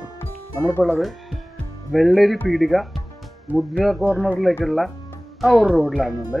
കൂടി നമ്മളിപ്പോൾ ഉള്ളത് വെള്ളരി പീടിക മുദ്ര കോർണറിലേക്കുള്ള ആ ഒരു റോഡിലാണുള്ളത്.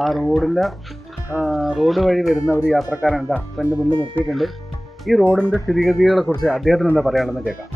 ആ റോഡിന്റെ റോഡ് വഴി വരുന്ന ഒരു യാത്രക്കാരുണ്ട് അപ്പം എന്റെ മുന്നിൽ നിർത്തിയിട്ടുണ്ട്. ഈ റോഡിന്റെ സ്ഥിതിഗതികളെ കുറിച്ച് അദ്ദേഹത്തിന് എന്താ പറയാനുള്ളത് കേൾക്കാം.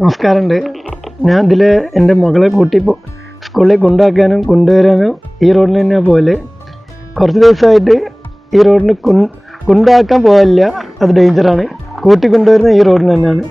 നമസ്കാരമുണ്ട്. ഞാൻ ഇതിൽ എന്റെ മകളെ കൂട്ടി സ്കൂളിൽ കൊണ്ടാക്കാനും കൊണ്ടുവരാനും ഈ റോഡിൽ തന്നെയാണ് പോലെ കുറച്ച് ദിവസമായിട്ട് ഈ റോഡിന് കൊണ്ടാക്കാൻ പോകാനില്ല അത് ഡേഞ്ചറാണ്. കൂട്ടി കൊണ്ടുവരുന്ന ഈ റോഡിന് തന്നെയാണ്.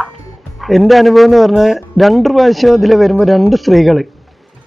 എന്റെ അനുഭവം എന്ന് പറഞ്ഞാൽ രണ്ട് പ്രാവശ്യം ഇതിൽ വരുമ്പോൾ രണ്ട് സ്ത്രീകൾ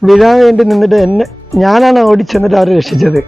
വീഴാൻ വേണ്ടി നിന്നിട്ട് എന്നെ ഞാനാണ് ഓടിച്ചെന്നിട്ട് അവരെ രക്ഷിച്ചത്.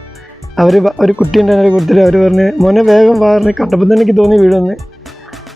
അവർ ഒരു കുട്ടീന്റെ എന്നെ കൊടുത്തിട്ട് അവർ പറഞ്ഞ് മോനെ വേഗം പറഞ്ഞ് കണ്ടപ്പോൾ തന്നെ എനിക്ക് തോന്നി വീഴുമെന്ന്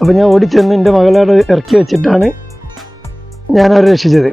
അപ്പോൾ ഞാൻ ഓടിച്ചെന്ന് എന്റെ മകളോട് ഇറക്കി വെച്ചിട്ടാണ് ഞാൻ അവരെ രക്ഷിച്ചത്.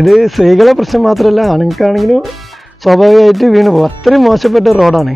ഇത് സ്ത്രീകളെ പ്രശ്നം മാത്രമല്ല ആണുങ്ങൾക്കാണെങ്കിലും സ്വാഭാവികമായിട്ട് വീണ് പോകും അത്രയും മോശപ്പെട്ട റോഡാണ്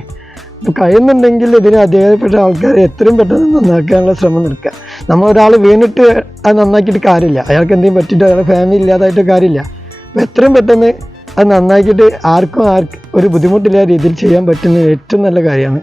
ഇപ്പോൾ കഴിയുന്നുണ്ടെങ്കിൽ ഇതിന് അധികപ്പെട്ട ആൾക്കാർ എത്രയും പെട്ടെന്ന് നന്നാക്കാനുള്ള ശ്രമം നടക്കുക. നമ്മൾ ഒരാൾ വീണിട്ട് അത് നന്നാക്കിയിട്ട് കാര്യമില്ല. അയാൾക്ക് എന്തെങ്കിലും പറ്റിയിട്ട് അയാളെ ഫാമിലി ഇല്ലാതായിട്ട് കാര്യമില്ല. അപ്പോൾ എത്രയും പെട്ടെന്ന് അത് നന്നാക്കിയിട്ട് ആർക്കും ആർക്കും ഒരു ബുദ്ധിമുട്ടില്ലാത്ത രീതിയിൽ ചെയ്യാൻ പറ്റുന്ന ഏറ്റവും നല്ല കാര്യമാണ്.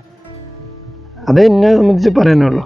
അത് എന്നെ സംബന്ധിച്ച് പറയാനുള്ളൂ.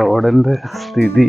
റോഡിന്റെ സ്ഥിതി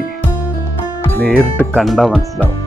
നേരിട്ട് കണ്ടാൽ മനസ്സിലാവും.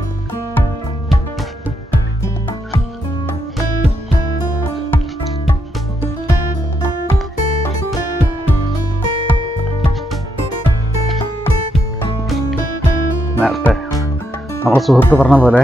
നമ്മുടെ സുഹൃത്ത് പറഞ്ഞ പോലെ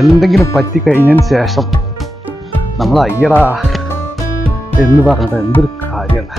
എന്തെങ്കിലും പറ്റിക്കഴിഞ്ഞതിന് ശേഷം നമ്മൾ അയ്യടാ എന്ന് പറഞ്ഞിട്ട് എന്തൊരു കാര്യമല്ല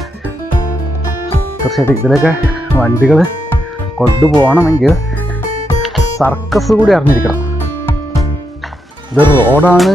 തീർച്ചയായിട്ടും ഇതിലൊക്കെ വണ്ടികൾ കൊണ്ടുപോകണമെങ്കിൽ സർക്കസ് കൂടി അറിഞ്ഞിരിക്കണം. ഇതൊരു റോഡാണ്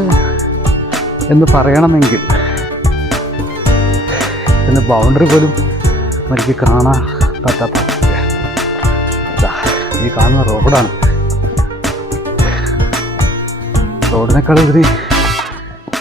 എന്ന് പറയണമെങ്കിൽ ഇതിന്റെ ബൗണ്ടറി പോലും എനിക്ക് കാണാൻ പറ്റാത്ത ഈ കാണുന്ന റോഡാണ്. റോഡിനേക്കാൾ ഇതിൽ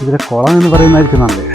ഇതിലെ കുളം എന്ന് പറയുന്നതായിരിക്കും നല്ലത്.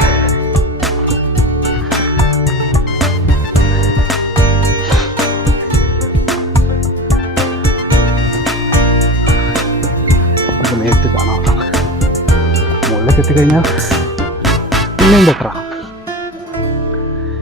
നേരിട്ട്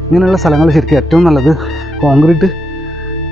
ഇങ്ങനെയുള്ള സ്ഥലങ്ങൾ ശരിക്കും ഏറ്റവും നല്ലത് കോൺക്രീറ്റ്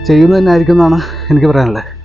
ചെയ്യുന്നത് തന്നെ ആയിരിക്കും എന്നാണ് എനിക്ക് പറയാനുള്ളത്.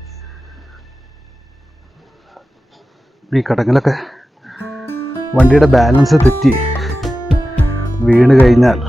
ഈ കടങ്ങിലൊക്കെ വണ്ടിയുടെ ബാലൻസ് തെറ്റി. വീണ് കഴിഞ്ഞാൽ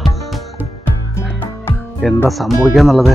എന്താ സംഭവിക്കുക എന്നുള്ളത്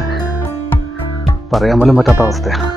പറയാൻ പോലും പറ്റാത്ത അവസ്ഥയാണ്.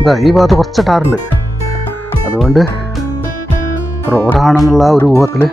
ഇതാ ഈ ഭാഗത്ത് കുറച്ച് ടാറുണ്ട്. അതുകൊണ്ട് റോഡാണെന്നുള്ള ഒരു ഊഹത്തിൽ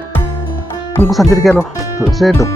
നമുക്ക് സഞ്ചരിക്കാമല്ലോ തീർച്ചയായിട്ടും.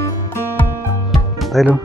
എന്തായാലും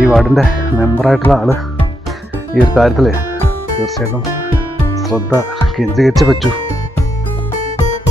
ഈ വാർഡിന്റെ മെമ്പറായിട്ടുള്ള ആൾ ഈ ഒരു കാര്യത്തിൽ തീർച്ചയായിട്ടും ശ്രദ്ധ കേന്ദ്രീകരിച്ച് പറ്റൂ.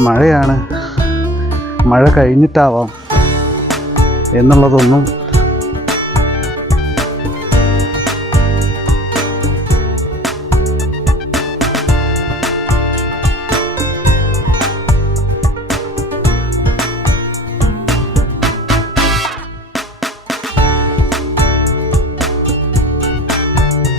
മഴയാണ്. മഴ കഴിഞ്ഞിട്ടാവാം എന്നുള്ളതൊന്നും